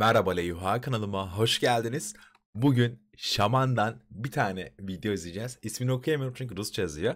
Merhaba Leyuha kanalıma hoş geldiniz. Bugün Şaman'dan bir tane video izleyeceğiz. İsmini okuyamıyorum çünkü Rusça yazıyor.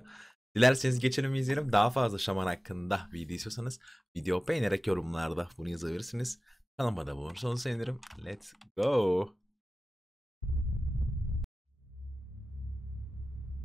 Dilerseniz geçelim izleyelim. Daha fazla Şaman hakkında video istiyorsanız video beğenerek yorumlarda bunu yazabilirsiniz. Kanalıma da abone olursanız sevinirim. Let's go.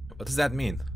What does that mean?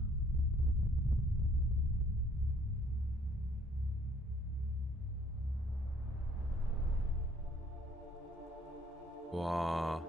Wow.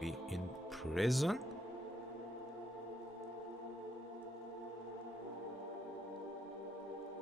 Be in prison?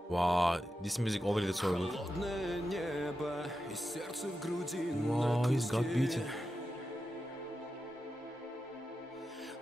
Wow, this music already so good. Холодное небо и сердце в груди Wow, на he's got куски. beaten.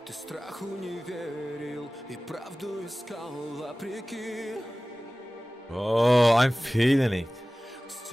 Ты страху не верил и правду искал вопреки. Oh, I'm feeling it.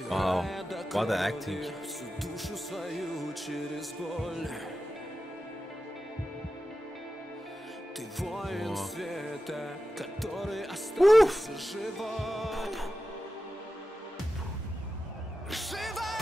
Вау, what the acting. Ты воин света, который остался живой. Живой!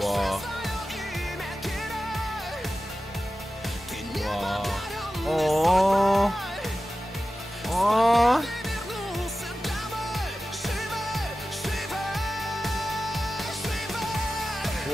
Wow.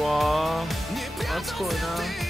Aw, what's going now.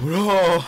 Bro,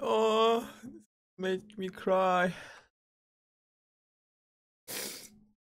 oh, make me cry.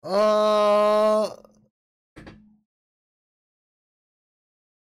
Uh.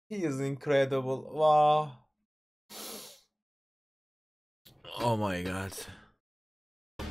He is incredible. Wow. Oh my god.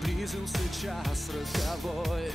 близился час роковой.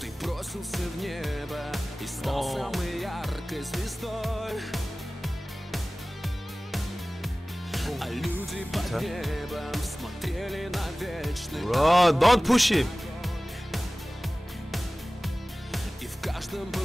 Ты бросился в небо и стал самой яркой звездой. А люди под небом смотрели на вечный Bro, don't push him. И в каждом был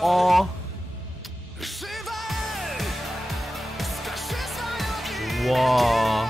all. Wow.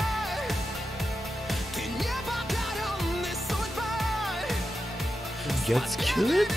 Gets killed?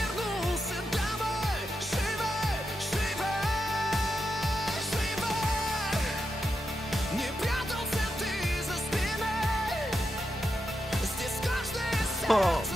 Oh.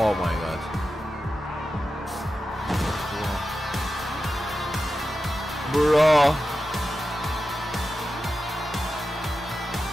Oh my god. Bro.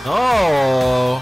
No. Oh.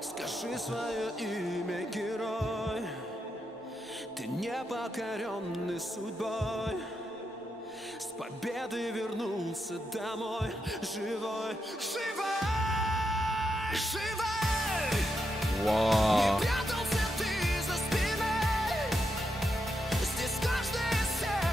Скажи свое имя, герой Ты не покоренный судьбой С победой вернулся домой живой, живой Wow.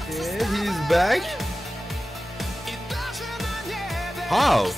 Okay, he's back. How?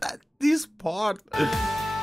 that this part.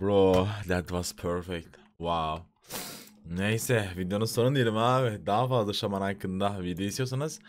Bro, that was perfect. Wow. Neyse, videonun sonu diyelim abi. Daha fazla şaman hakkında video istiyorsanız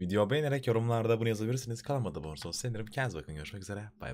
video beğenerek yorumlarda bunu yazabilirsiniz. Abone olursanız sevinirim. Kendinize bakın. Görüşmek üzere. Bay bay.